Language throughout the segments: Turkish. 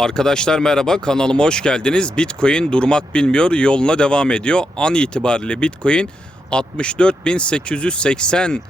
Arkadaşlar merhaba kanalıma hoş geldiniz. Bitcoin durmak bilmiyor yoluna devam ediyor. An itibariyle Bitcoin 64.880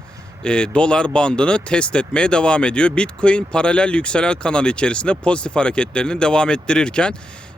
e, dolar bandını test etmeye devam ediyor. Bitcoin paralel yükselen kanalı içerisinde pozitif hareketlerini devam ettirirken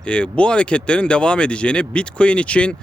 e, bu hareketlerin devam edeceğini Bitcoin için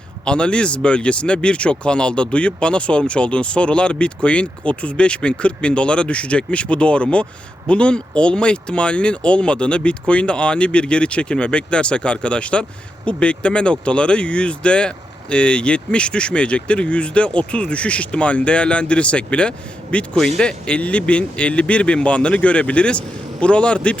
analiz bölgesinde birçok kanalda duyup bana sormuş olduğun sorular Bitcoin 35 bin 40 bin dolara düşecekmiş bu doğru mu? Bunun olma ihtimalinin olmadığını Bitcoin'de ani bir geri çekilme beklersek arkadaşlar bu bekleme noktaları yüzde e, 70 düşmeyecektir. %30 düşüş ihtimalini değerlendirirsek bile Bitcoin'de 50 bin 51 bin bandını görebiliriz. Buralar dip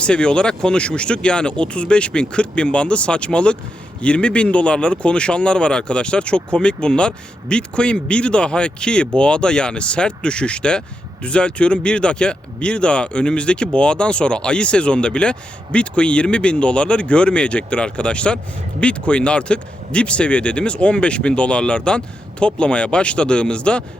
seviye olarak konuşmuştuk. Yani 35 bin 40 bin bandı saçmalık. 20 bin dolarları konuşanlar var arkadaşlar. Çok komik bunlar. Bitcoin bir dahaki boğada yani sert düşüşte düzeltiyorum bir dakika bir daha önümüzdeki boğadan sonra ayı sezonda bile Bitcoin 20 bin dolarları görmeyecektir arkadaşlar. Bitcoin artık dip seviye dediğimiz 15 bin dolarlardan toplamaya başladığımızda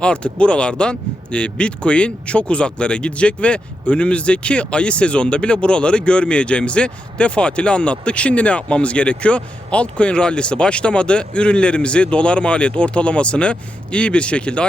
artık buralardan e, Bitcoin çok uzaklara gidecek ve önümüzdeki ayı sezonda bile buraları görmeyeceğimizi defaatle anlattık. Şimdi ne yapmamız gerekiyor? Altcoin rallisi başlamadı. Ürünlerimizi dolar maliyet ortalamasını iyi bir şekilde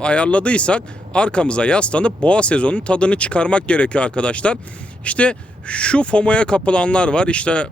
ayarladıysak arkamıza yaslanıp boğa sezonunun tadını çıkarmak gerekiyor arkadaşlar. İşte şu FOMO'ya kapılanlar var. İşte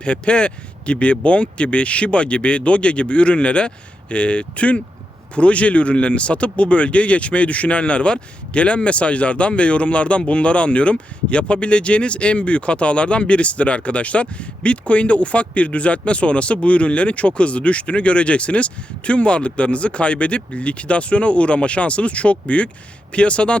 Pepe gibi, Bonk gibi, Shiba gibi, Doge gibi ürünlere e, tüm projeli ürünlerini satıp bu bölgeye geçmeyi düşünenler var. Gelen mesajlardan ve yorumlardan bunları anlıyorum. Yapabileceğiniz en büyük hatalardan birisidir arkadaşlar. Bitcoin'de ufak bir düzeltme sonrası bu ürünlerin çok hızlı düştüğünü göreceksiniz. Tüm varlıklarınızı kaybedip likidasyona uğrama şansınız çok büyük. Piyasadan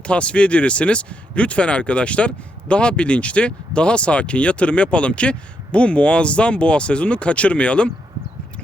tasfiye edilirsiniz. Lütfen arkadaşlar daha bilinçli, daha sakin yatırım yapalım ki bu muazzam boğa sezonunu kaçırmayalım.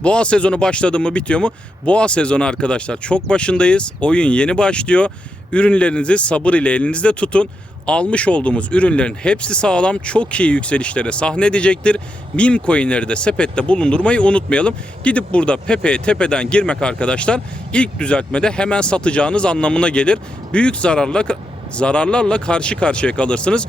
Boğa sezonu başladı mı bitiyor mu? Boğa sezonu arkadaşlar çok başındayız. Oyun yeni başlıyor. Ürünlerinizi sabır ile elinizde tutun. Almış olduğumuz ürünlerin hepsi sağlam, çok iyi yükselişlere sahne edecektir. Meme coinleri de sepette bulundurmayı unutmayalım. Gidip burada Pepe'ye tepeden girmek arkadaşlar ilk düzeltmede hemen satacağınız anlamına gelir. Büyük zararla zararlarla karşı karşıya kalırsınız.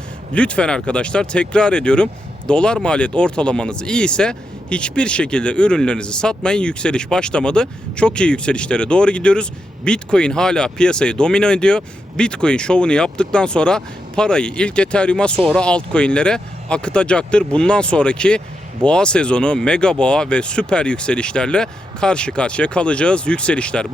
Lütfen arkadaşlar tekrar ediyorum. Dolar maliyet ortalamanız iyi ise hiçbir şekilde ürünlerinizi satmayın. Yükseliş başlamadı. Çok iyi yükselişlere doğru gidiyoruz. Bitcoin hala piyasayı domine ediyor. Bitcoin şovunu yaptıktan sonra parayı ilk Ethereum'a sonra altcoin'lere akıtacaktır. Bundan sonraki boğa sezonu, mega boğa ve süper yükselişlerle karşı karşıya kalacağız. Yükselişler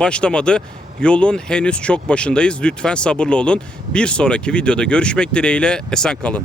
başlamadı. Yolun henüz çok başındayız. Lütfen sabırlı olun. Bir sonraki videoda görüşmek dileğiyle esen kalın.